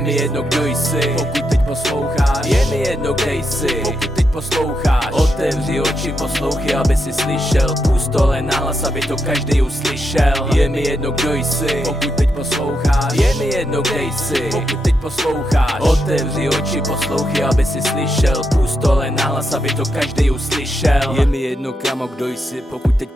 mi jedno, kdo jsi, pokud teď posloucháš. Je mi jedno, kde jsi, pokud teď posloucháš. Otevři oči, poslouchy, aby si slyšel. Pustole nahlas, aby to každý uslyšel. Je mi jedno, kdo jsi, pokud teď posloucháš. Je mi jedno, kde jsi, pokud teď posloucháš. Otevři oči, poslouchy, aby si slyšel. Pustole nahlas, aby to každý uslyšel. Je mi jedno, kamo, kdo jsi, pokud teď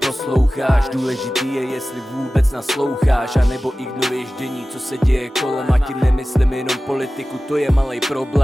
posloucháš. Důležitý je, jestli vůbec nasloucháš, anebo ignoruješ dění, co se děje kolem. A tím nemyslím jenom politiku, to je malý problém.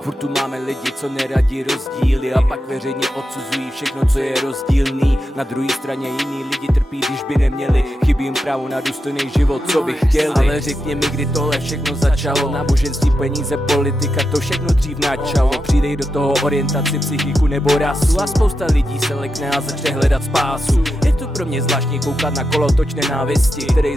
Furt tu máme lidi, co neradí rozdíly a pak veřejně odsuzují všechno, co je rozdílný. Na druhé straně jiní lidi trpí, když by neměli. Chybí jim právo na důstojný život, co by chtěli. Ale řekni mi, kdy tohle všechno začalo. Náboženství, peníze, politika, to všechno dřív načalo. Přidej do toho orientaci, psychiku nebo rasu a spousta lidí se lekne a začne hledat spásu. Je to pro mě zvláštní koukat na kolotoč nenávisti, který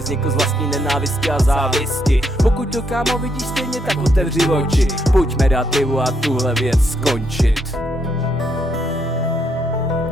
vznikl z vlastní nenávisti a závisti. Pokud to kámo vidíš stejně, tak otevři oči. Pojďme dát pivu a tuhle věc skončit.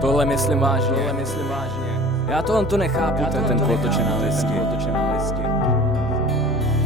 Tohle myslím vážně, tohle myslím vážně. Já tohle to nechápu, ten, ten kolotoč nenávisti.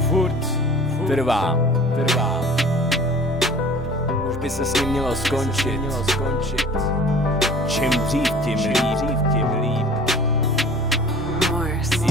Furt, trvá, trvá. Už by se s ním mělo skončit, mělo skončit. Čím dřív, tím líp, dřív, tím líp.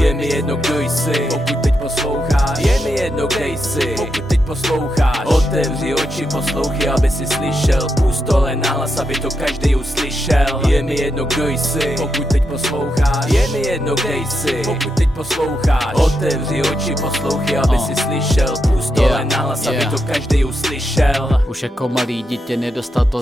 Je mi jedno, kdo jsi, pokud teď posloucháš. Je mi jedno, kde jsi, pokud teď posloucháš. Otevři oči, poslouchy, aby si slyšel. Pustole nahlas, aby to každý uslyšel. Je mi jedno, kdo jsi, pokud teď posloucháš. Je mi jedno, kde jsi, pokud teď posloucháš. Otevři oči, poslouchy, aby si slyšel. Pustole Yeah, nahlas, aby yeah. to každý uslyšel. Už jako malý dítě nedostal to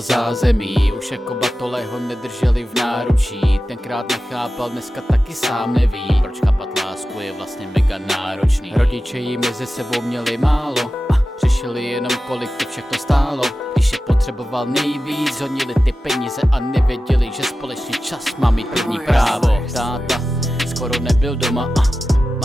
zázemí Už jako batole ho nedrželi v náručí Tenkrát nechápal, dneska taky sám neví Proč chápat lásku je vlastně mega náročný. Rodiče jí mezi sebou měli málo a Řešili jenom kolik to všechno stálo. Když je potřeboval nejvíc Honili ty peníze a nevěděli, že společně čas má mít první právo. Táta skoro nebyl doma a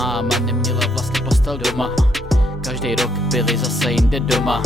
Máma neměla vlastně postel doma. Každý rok byli zase jinde doma.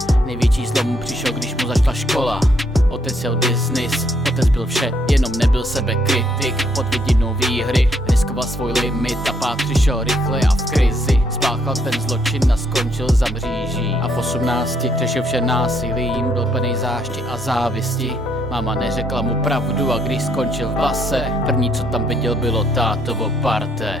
Největší zlom přišel, když mu začala škola Otec jel business, otec byl vše, jenom nebyl sebe kritik Pod vidinou výhry, riskoval svůj limit a pát přišel rychle a v krizi. Spáchal ten zločin a skončil za mříží. A v 18 řešil vše násilím, byl plný zášti a závisti. Máma neřekla mu pravdu a když skončil v base První co tam viděl bylo tátovo parte.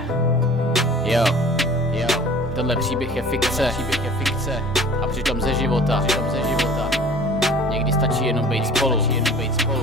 Jo, jo, tenhle příběh je fikce, příběh je fikce. A přitom ze života, přitom ze života. Někdy stačí jenom být spolu, stačí jenom být spolu.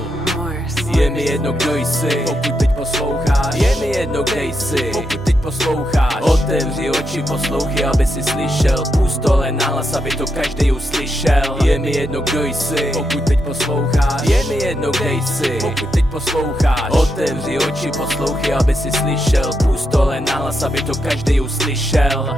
Je mi jedno, kdo jsi, pokud teď posloucháš. Je mi jedno, kde jsi, pokud teď posloucháš. Otevři oči, poslouchy, aby si slyšel. Pustole nahlas, aby to každý uslyšel. Je mi jedno, kdo jsi, pokud teď posloucháš. Je mi jedno, kde jsi, pokud teď posloucháš. Otevři oči, poslouchy, aby si slyšel. Pustole nahlas, aby to každý uslyšel.